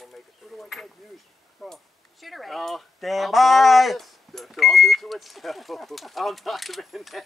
we'll make it What through. do I get used? Oh, Shoot her right. Oh, Stand I'll by. borrow this, So I'll do to itself. I'll not have been there.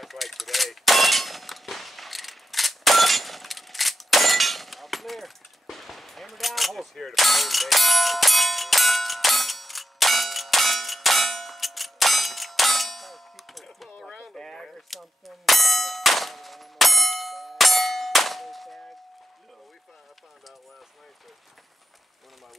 That's like today. I'll clear. Hammer down, hold. Just here to play today.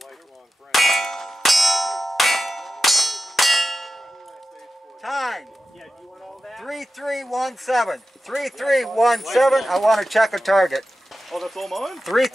Lifelong friends. Time. Yeah, you want all that? 3317. 3317. I want to check a target. Oh, that's all mine? 33